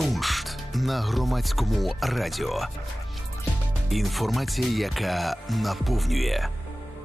Куншт на громадському радіо. Інформація, яка наповнює.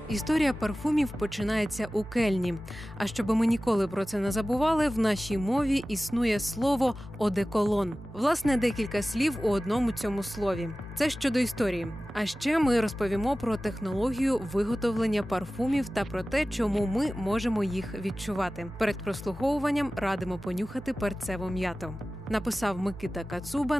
Історія парфумів починається у кельні. А щоб ми ніколи про це не забували, в нашій мові існує слово одеколон. Власне, декілька слів у одному цьому слові. Це щодо історії. А ще ми розповімо про технологію виготовлення парфумів та про те, чому ми можемо їх відчувати. Перед прослуховуванням радимо понюхати перцеву м'яту. Написав Микита Кацуба,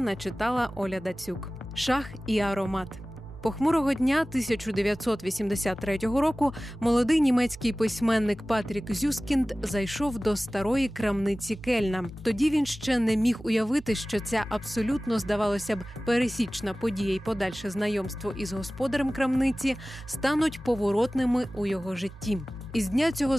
начитала Оля Дацюк. Шах і аромат. Похмурого дня 1983 року молодий німецький письменник Патрік Зюскінд зайшов до старої крамниці Кельна. Тоді він ще не міг уявити, що ця абсолютно здавалося б пересічна подія і подальше знайомство із господарем крамниці стануть поворотними у його житті. Із дня цього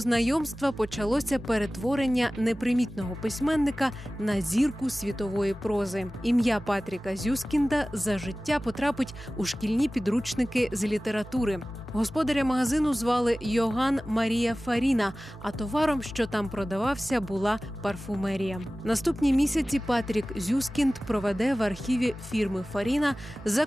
знайомства почалося перетворення непримітного письменника на зірку світової прози. Ім'я Патріка Зюскінда за життя потрапить у шкільні підручники з літератури. Господаря магазину звали Йоган Марія Фаріна, а товаром, що там продавався, була парфумерія. Наступні місяці Патрік Зюскінд проведе в архіві фірми Фаріна за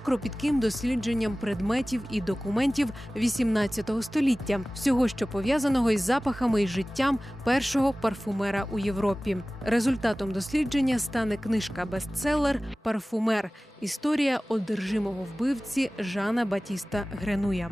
кропітким дослідженням предметів і документів 18 століття, всього, що пов'язаного із запахами і життям першого парфумера у Європі. Результатом дослідження стане книжка бестселер Парфумер. Історія одержимого вбивці Жана Батіста Гренуя.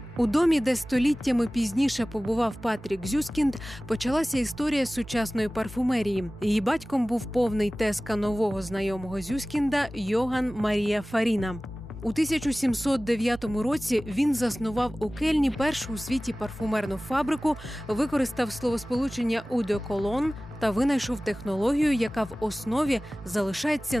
У домі, де століттями пізніше побував Патрік Зюскінд, почалася історія сучасної парфумерії. Її батьком був повний теска нового знайомого Зюскінда Йоган Марія Фаріна. У 1709 році він заснував у Кельні першу у світі парфумерну фабрику, використав словосполучення «Eau de Cologne» та винайшов технологію, яка в основі залишається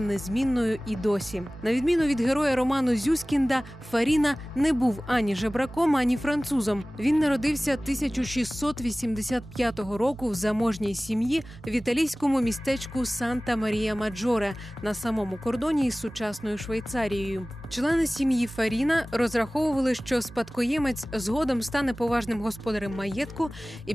незмінною і досі. На відміну від героя роману Зюскінда, Фаріна не був ані жебраком, ані французом. Він народився 1685 року в заможній сім'ї в італійському містечку Санта Марія Маджоре на самому кордоні із сучасною Швейцарією. Члени сім'ї Фаріна розраховували, що спадкоємець згодом стане поважним господарем маєтку і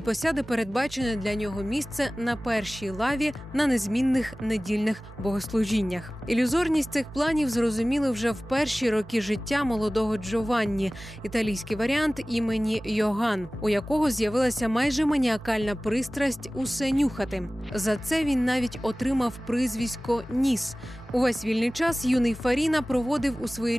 посяде передбачене для нього місце на першій лаві на незмінних недільних богослужіннях. Ілюзорність цих планів зрозуміли вже в перші роки життя молодого Джованні, італійський варіант імені Йоган, у якого з'явилася майже маніакальна пристрасть усе нюхати. За це він навіть отримав призвісько Ніс. Увесь вільний час юний Фаріна проводив у своїй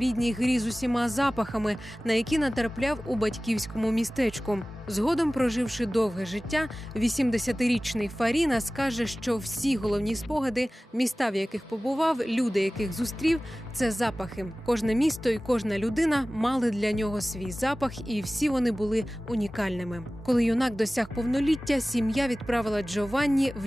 рідній грі з усіма запахами, на які натрапляв у батьківському містечку. Згодом, проживши довге життя, 80-річний Фаріна скаже, що всі головні спогади, міста, в яких побував, люди, яких зустрів, це запахи. Кожне місто і кожна людина мали для нього свій запах, і всі вони були унікальними. Коли юнак досяг повноліття, сім'я відправила Джованні в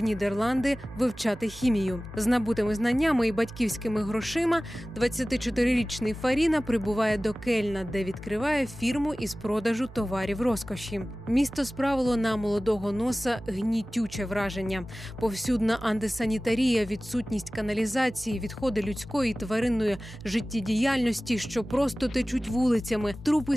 Нідерланди вивчати хімію з набутими знаннями і батьківськими грошима. 24-річний Фаріна прибуває до Кельна, де відкриває фірму із продажу товарів розкоші. Місто справило на молодого носа гнітюче враження. Повсюдна антисанітарія, відсутність каналізації, відходи людської тваринної життєдіяльності, що просто течуть вулицями, трупи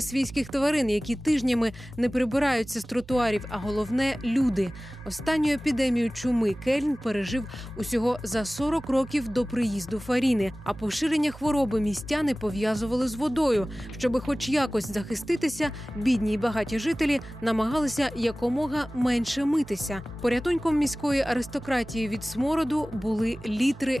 свійських тварин, які тижнями не прибираються з тротуарів. А головне люди. Останню епідемію чуми Кельн пережив усього за 40 років до приїзду Фаріни. А поширення хвороби містяни пов'язували з водою, щоби, хоч якось захиститися, бідні й багаті жителі намагалися якомога менше митися. Порятунком міської аристократії від смороду були літри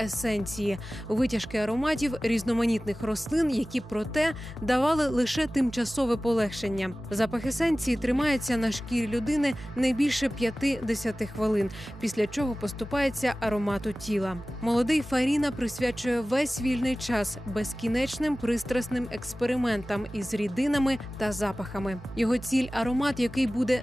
есенції, витяжки ароматів різноманітних рослин, які проте давали лише тимчасове полегшення. Запах есенції тримається на шкірі людини не більше 5-10 хвилин, після чого поступається аромату тіла. Молодий Фаріна присвячує весь вільний час безкінечним пристрасним експериментам із рідинами та запахами. Його ціль аромат, який буде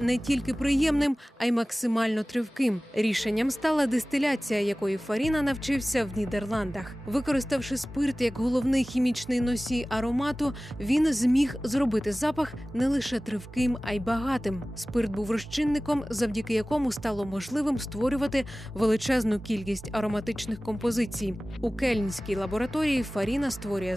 не тільки приємним, а й максимально тривким. Рішенням стала дистиляція, якої Фаріна навчився в Нідерландах. Використавши спирт як головний хімічний носій аромату, він зміг зробити запах не лише тривким, а й багатим. Спирт був розчинником, завдяки якому стало можливим створювати величезну кількість ароматичних композицій. У кельнській лабораторії Фаріна створює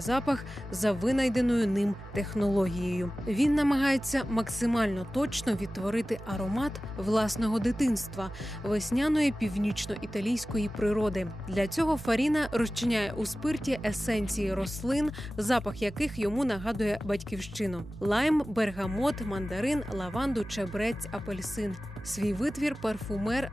запах за винайденою ним технологією. Він намагається максимально точно відтворити аромат власного дитинства, весняної північно-італійської природи. Для цього Фаріна розчиняє у спирті есенції рослин, запах яких йому нагадує батьківщину: лайм, бергамот, мандарин, лаванду, чебрець, апельсин. Свій витвір парфумер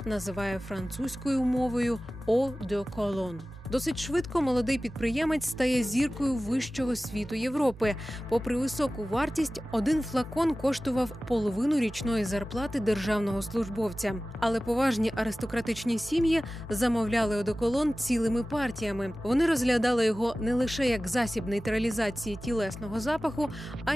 називає французькою мовою «eau de cologne». Досить швидко молодий підприємець стає зіркою вищого світу Європи. Попри високу вартість, один флакон коштував половину річної зарплати державного службовця. Але поважні аристократичні сім'ї замовляли одеколон цілими партіями. Вони розглядали його не лише як засіб нейтралізації тілесного запаху, а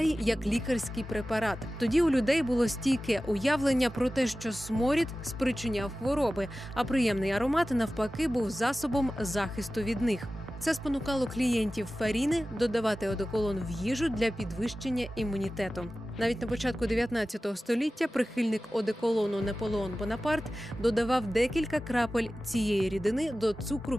й як лікарський препарат. Тоді у людей було стійке уявлення про те, що сморід спричиняв хвороби, а приємний аромат навпаки був засобом захисту захисту від них. Це спонукало клієнтів Фаріни додавати одеколон в їжу для підвищення імунітету. Навіть на початку 19 століття прихильник одеколону Наполеон Бонапарт додавав декілька крапель цієї рідини до цукру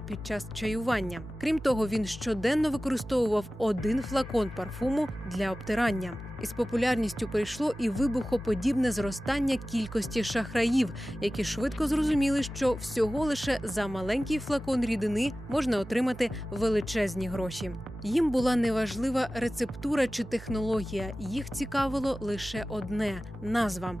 під час чаювання. Крім того, він щоденно використовував один флакон парфуму для обтирання. Із популярністю прийшло і вибухоподібне зростання кількості шахраїв, які швидко зрозуміли, що всього лише за маленький флакон рідини можна отримати величезні гроші. Їм була неважлива рецептура чи технологія. Їх цікавило лише одне назва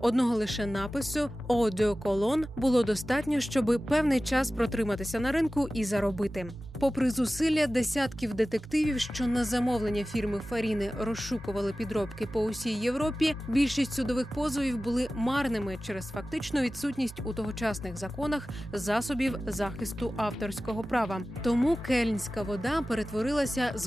одного лише напису «Eau de Cologne» було достатньо, щоб певний час протриматися на ринку і заробити. Попри зусилля десятків детективів, що на замовлення фірми Фаріни розшукували підробки по усій Європі, більшість судових позовів були марними через фактичну відсутність у тогочасних законах засобів захисту авторського права. Тому кельнська вода перетворилася з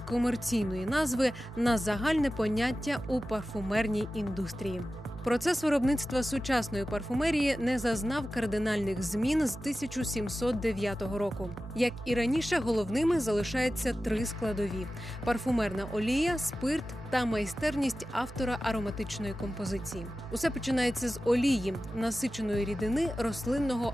комерційної назви на загальне поняття у парфумерній індустрії. Процес виробництва сучасної парфумерії не зазнав кардинальних змін з 1709 року. Як і раніше, головними залишаються три складові: парфумерна олія, спирт та майстерність автора ароматичної композиції. Усе починається з олії, насиченої рідини рослинного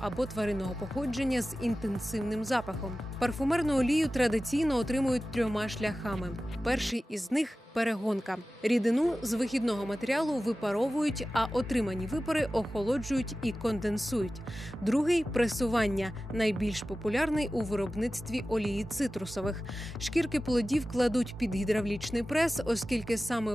або тваринного походження з інтенсивним запахом. Парфумерну олію традиційно отримують трьома шляхами. Перший із них перегонка. Рідину з вихідного матеріалу випаровують, а отримані випари охолоджують і конденсують. Другий пресування найбільш популярний у виробництві олії цитрусових. Шкірки плодів кладуть під гідравлічний прес, оскільки саме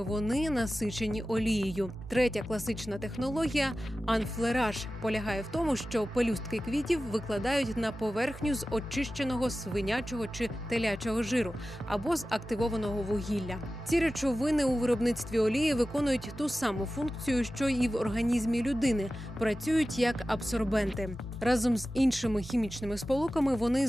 вони насичені олією. Третя класична технологія анфлераж полягає в тому, що пелюстки квітів викладають на поверхню з очищеного свинячого чи телячого жиру або з активованого вугілля. Ці речовини у виробництві олії виконують ту саму функцію, що і в організмі людини, працюють як абсорбенти. Разом з іншими хімічними сполуками вони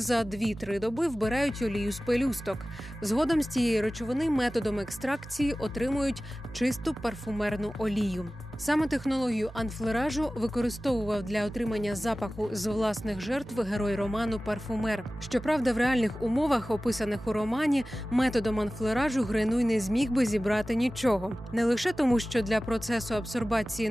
за 2-3 доби вбирають олію з пелюсток. Згодом з цієї речовини методом екстракції отримують чисту парфумерну олію. Саме технологію анфлеражу використовував для отримання запаху з власних жертв герой роману Парфумер. Щоправда, в реальних умовах, описаних у романі, методом анфлеражу Гренуй не зміг би зібрати нічого, не лише тому, що для процесу абсорбації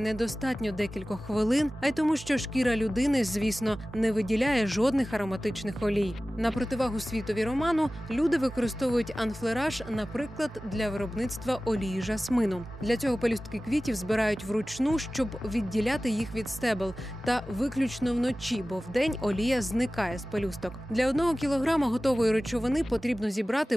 недостатньо декількох хвилин, а й тому, що шкіра людини, звісно, не виділяє жодних ароматичних олій. На противагу світові роману люди використовують анфлераж, наприклад, для виробництва олії жасмину. Для цього пелюстки квітів збирають вручну вручну, щоб відділяти їх від стебел, та виключно вночі, бо вдень олія зникає з пелюсток. Для одного кілограма готової речовини потрібно зібрати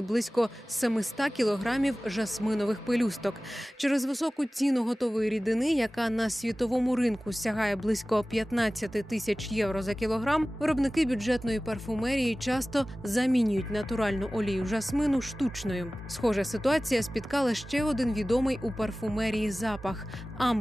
близько 700 кілограмів жасминових пелюсток. Через високу ціну готової рідини, яка на світовому ринку сягає близько 15 тисяч євро за кілограм. Виробники бюджетної парфумерії часто замінюють натуральну олію жасмину штучною. Схожа ситуація спіткала ще один відомий у парфумерії запах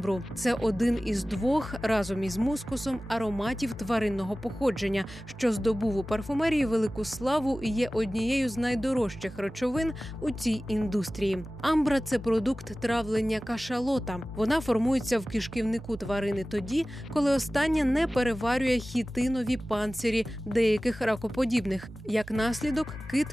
амбру. Це один із двох разом із мускусом ароматів тваринного походження, що здобув у парфумерії велику славу і є однією з найдорожчих речовин у цій індустрії. Амбра це продукт травлення кашалота. Вона формується в кишківнику тварини тоді, коли остання не переварює хітинові панцирі деяких ракоподібних. Як наслідок, кит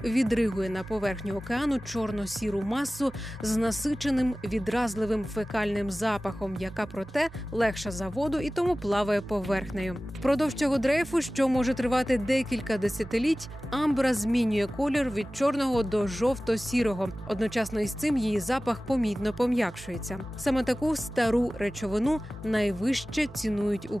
відригує на поверхню океану чорно-сіру масу з насиченим відразливим фекальним запахом м'яка, проте легша за воду і тому плаває поверхнею. Впродовж цього дрейфу, що може тривати декілька десятиліть, амбра змінює колір від чорного до жовто-сірого. Одночасно із цим її запах помітно пом'якшується. Саме таку стару речовину найвище цінують у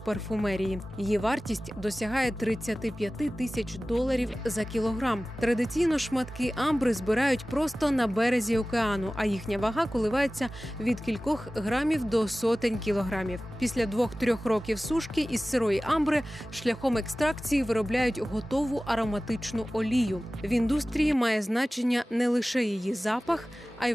парфумерії. Її вартість досягає 35 тисяч доларів за кілограм. Традиційно шматки амбри збирають просто на березі океану, а їхня вага коливається від кількох грамів до сотень кілограмів. Після двох-трьох років сушки із сирої амбри шляхом екстракції виробляють готову ароматичну олію. В індустрії має значення не лише її запах, а й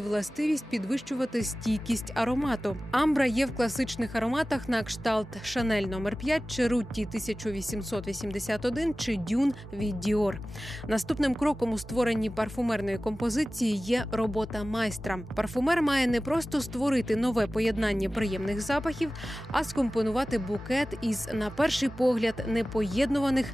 властивість підвищувати стійкість аромату. Амбра є в класичних ароматах на кшталт Шанель номер 5 Черутті 1881 чи Дюн від Діор. Наступним кроком у створенні парфумерної композиції є робота майстра. Парфумер має не просто створити нове поєднання приємних запахів, а скомпонувати букет із, на перший погляд, непоєднуваних,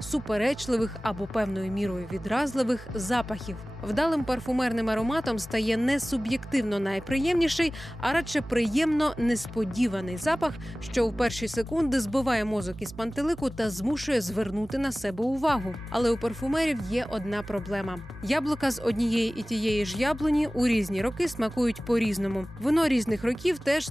суперечливих або певною мірою відразливих запахів. Вдалим парфумерним ароматом стає не суб'єктивно найприємніший, а радше приємно несподіваний запах, що у перші секунди збиває мозок із пантелику та змушує звернути на себе увагу. Але у парфумерів є одна проблема: яблука з однієї і тієї ж яблуні у різні роки смакують по різному. Вино різних років теж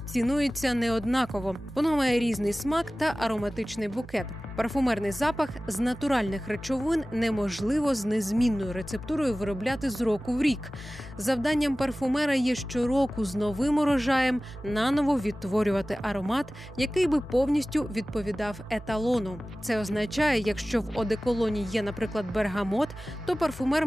цінується неоднаково. Воно має різний смак та ароматичний букет. Парфумерний запах з натуральних речовин неможливо з незмінною рецептурою виробляти з року в рік. Завданням парфумера є щороку з новим урожаєм наново відтворювати аромат, який би повністю відповідав еталону. Це означає, якщо в одеколоні є, наприклад, бергамот, то парфумер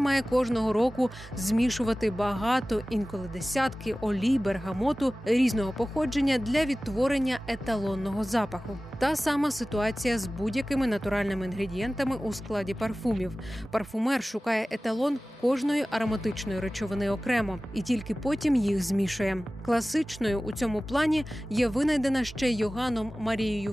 має кожного року змішувати багато, інколи десятки олій бергамоту різного походження для відтворення еталонного запаху. Та сама ситуація з будь-якими натуральними інгредієнтами у складі парфумів. Парфумер шукає еталон кожної ароматичної речовини окремо і тільки потім їх змішує. Класичною у цьому плані є винайдена ще Йоганом Марією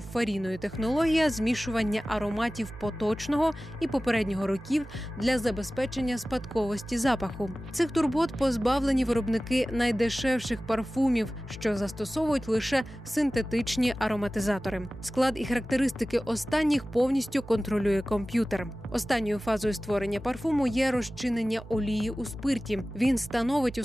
Фаріною технологія змішування ароматів поточного і попереднього років для забезпечення спадковості запаху. Цих турбот позбавлені виробники найдешевших парфумів, що застосовують лише синтетичні ароматизатори. Склад і характеристики останніх повністю контролює комп'ютер. Останньою фазою створення парфуму є розчинення олії у спирті. Він становить у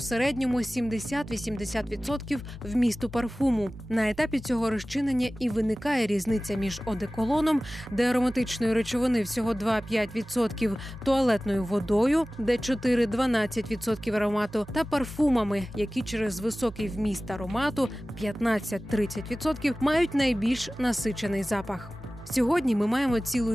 середньому 70-80% вмісту парфуму. На етапі цього розчинення і виникає різниця між одеколоном, де ароматичної речовини всього 2-5%, туалетною водою, де 4-12% аромату, та парфумами, які через високий вміст аромату 15-30% мають найбільш насичений запах. Сьогодні ми маємо цілу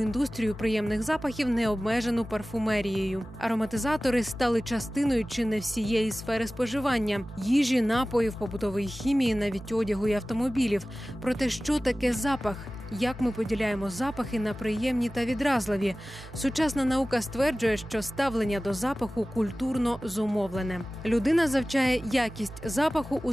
індустрію приємних запахів, необмежену парфумерією. Ароматизатори стали частиною чи не всієї сфери споживання, їжі, напоїв, побутової хімії, навіть одягу і автомобілів. Проте, що таке запах? Як ми поділяємо запахи на приємні та відразливі? Сучасна наука стверджує, що ставлення до запаху культурно зумовлене. Людина завчає якість запаху у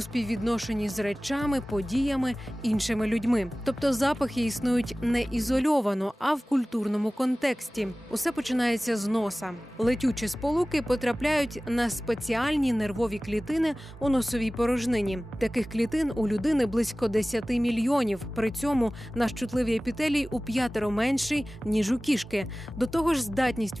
співвідношенні з речами, подіями, іншими людьми. Тобто запахи існують не ізольовано, а в культурному контексті. Усе починається з носа. Летючі сполуки потрапляють на спеціальні нервові клітини у носовій порожнині. Таких клітин у людини близько 10 мільйонів. При цьому наш чутливий епітелій у п'ятеро менший ніж у кішки. До того ж, здатність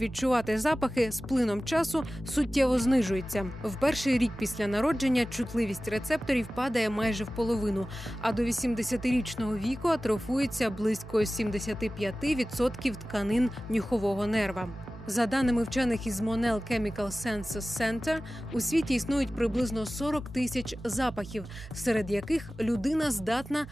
відчувати запахи з плином часу суттєво знижується. В перший рік після народження чутливість рецепторів падає майже в половину, а до 80-річного віку атрофується близько 75% тканин нюхового нерва. За даними вчених із Monell Chemical Senses Center, у світі існують приблизно 40 тисяч запахів, серед яких людина здатна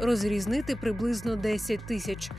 розрізнити приблизно 10 тисяч.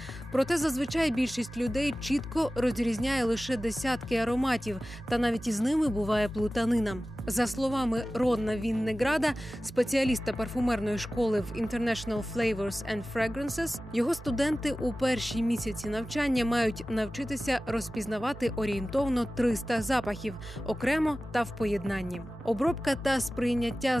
Проте зазвичай більшість людей чітко розрізняє лише десятки ароматів, та навіть із ними буває плутанина. За словами Ронна Віннеграда, спеціаліста парфумерної школи в International Flavors and Fragrances, його студенти у перші місяці навчання мають навчитися розпізнавати орієнтовно 300 запахів окремо та в поєднанні. Обробка та сприйняття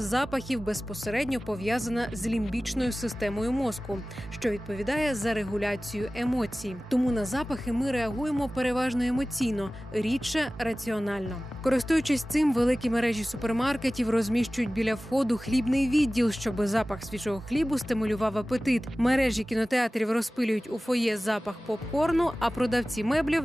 запахів безпосередньо пов'язана з лімбічною системою мозку, що відповідає за регуляцію емоцій. Тому на запахи ми реагуємо переважно емоційно, рідше раціонально. Користуючись цим, великі мережі супермаркетів розміщують біля входу хлібний відділ, щоб запах свіжого хлібу стимулював апетит. Мережі кінотеатрів розпилюють у фоє запах попкорну, а продавці меблів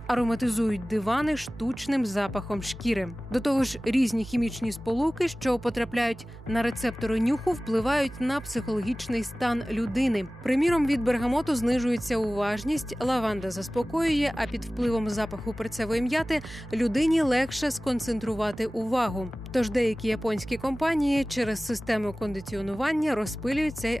ароматизують дивани штучним запахом шкіри. До того ж, різні хімічні сполуки, що потрапляють на рецептори нюху, впливають на психологічний стан людини. Приміром, від бергамоту знижується уважність, лаванда заспокоює, а під впливом запаху перцевої м'яти людині легше сконцентрувати увагу. Тож деякі японські компанії через систему кондиціонування розпилюють цей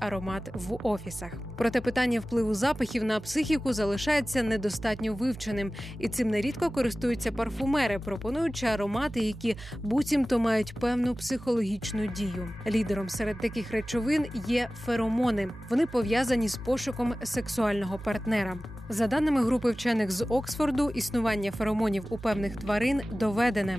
аромат в офісах. Проте питання впливу запахів на психіку залишається недостатньо вивченим, і цим нерідко користуються парфумери, пропонуючи аромати, які буцімто мають певну психологічну дію. Лідером серед таких речовин є феромони. Вони пов'язані з пошуком сексуального партнера. За даними групи вчених з Оксфорду, існування феромонів у певних тварин доведене.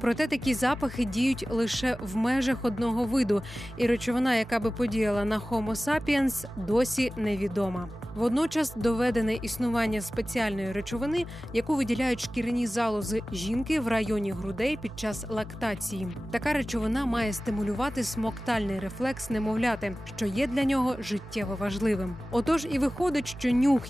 Проте такі запахи діють лише в межах одного виду, і речовина, яка би подіяла на Homo sapiens, досі невідома. Водночас доведене існування спеціальної речовини, яку виділяють шкіряні залози жінки в районі грудей під час лактації. Така речовина має стимулювати смоктальний рефлекс немовляти, що є для нього життєво важливим. Отож, і виходить, що нюх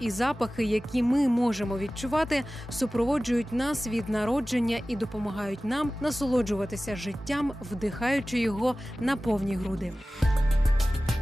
і запахи, які ми можемо відчувати, супроводжують нас від народження і допомагають нам насолоджуватися життям, вдихаючи його на повні груди.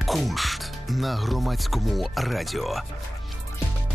Куншт на громадському радіо.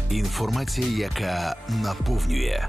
Інформація, яка наповнює.